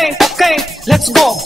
okay, okay, let's go.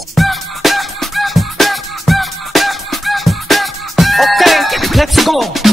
Okay, let's go.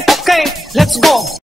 okay, let's go.